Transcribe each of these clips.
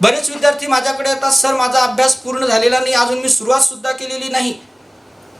बरेच विद्यार्थी माझ्याकडे येतात सर माझा अभ्यास पूर्ण झालेला नाही अजून मी सुरुवात सुद्धा केलेली नाही.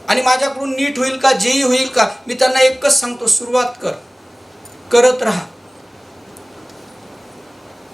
आणि माझ्याकडून नीट होईल का जेई होईल का मी त्यांना एकच सांगतो सुरुवात कर. करत राहा.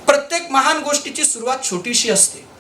प्रत्येक महान गोष्टीची सुरुवात छोटीशी असते.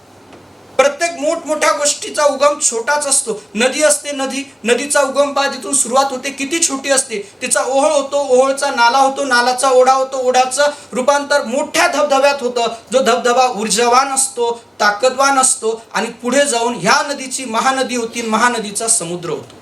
मोठमोठ्या गोष्टीचा उगम छोटाच असतो. नदी असते नदी नदीचा उगम पहा जिथून सुरुवात होते किती छोटी असते. तिचा ओहळ होतो ओहळचा नाला होतो नालाचा ओढा होतो ओढाचं रूपांतर मोठ्या धबधब्यात होतं. जो धबधबा ऊर्जावान असतो ताकदवान असतो आणि पुढे जाऊन ह्या नदीची महानदी होती महानदीचा समुद्र होतो.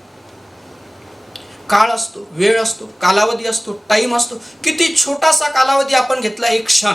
काळ असतो वेळ असतो कालावधी असतो टाइम असतो. किती छोटासा कालावधी आपण घेतला एक क्षण.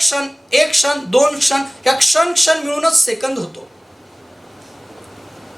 क्षण एक क्षण दोन क्षण या क्षण क्षण मिळूनच सेकंद होतो.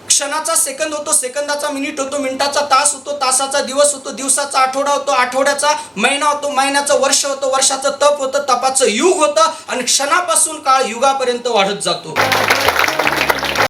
क्षणाचा सेकंद होतो सेकंदाचा मिनिट होतो मिनिटाचा तास होतो तासाचा दिवस होतो दिवसाचा आठवडा होतो आठवड्याचा महिना होतो महिन्याचं वर्ष होतं वर्षाचं तप होतं तपाचं युग होतं आणि क्षणापासून काळ युगापर्यंत वाढत जातो.